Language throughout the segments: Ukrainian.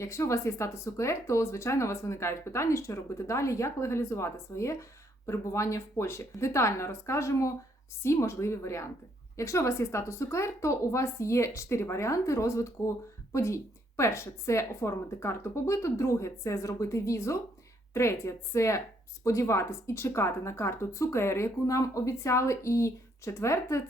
Якщо у вас є статус УКР, то звичайно у вас виникають питання, що робити далі, як легалізувати своє перебування в Польщі. Детально розкажемо всі можливі варіанти. Якщо у вас є статус УКР, то у вас є чотири варіанти розвитку подій. Перше це оформити карту побиту, друге це зробити візу. Третє це сподіватись і чекати на карту ЦУКР, яку нам обіцяли. І четверте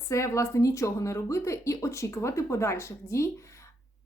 це власне нічого не робити і очікувати подальших дій,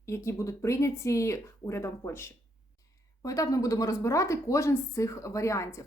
які будуть прийняті урядом Польщі. Поетапно будемо розбирати кожен з цих варіантів.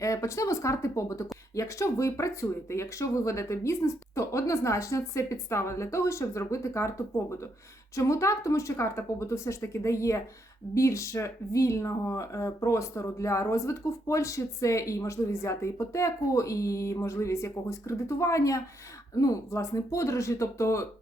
Е, Почнемо з карти побуту. Якщо ви працюєте, якщо ви ведете бізнес, то однозначно це підстава для того, щоб зробити карту побуту. Чому так? Тому що карта побуту все ж таки дає більше вільного е, простору для розвитку в Польщі. Це і можливість взяти іпотеку, і можливість якогось кредитування, ну, власне, подорожі. Тобто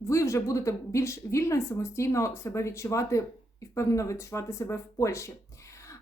ви вже будете більш вільно і самостійно себе відчувати і впевнено відчувати себе в Польщі.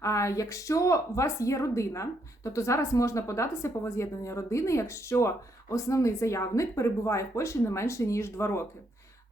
А якщо у вас є родина, тобто зараз можна податися по воз'єднанню родини, якщо основний заявник перебуває в Польщі не менше ніж 2 роки.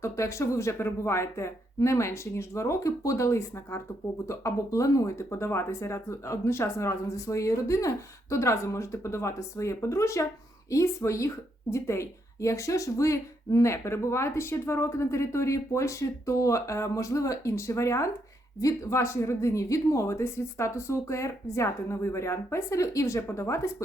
Тобто, якщо ви вже перебуваєте не менше ніж 2 роки, подались на карту побуту або плануєте подаватися одночасно разом зі своєю родиною, то одразу можете подавати своє подружжя і своїх дітей. Якщо ж ви не перебуваєте ще 2 роки на території Польщі, то е, можливо інший варіант від вашій родині відмовитись від статусу УКР, взяти новий варіант песелю і вже подаватись по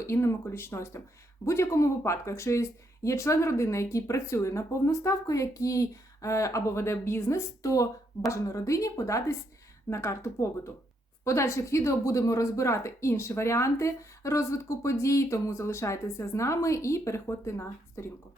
інним околічностям. В будь-якому випадку, якщо є, є член родини, який працює на повну ставку, який е, або веде бізнес, то бажано родині податись на карту побуту. В подальших відео будемо розбирати інші варіанти розвитку подій, тому залишайтеся з нами і переходьте на сторінку.